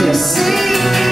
Deus.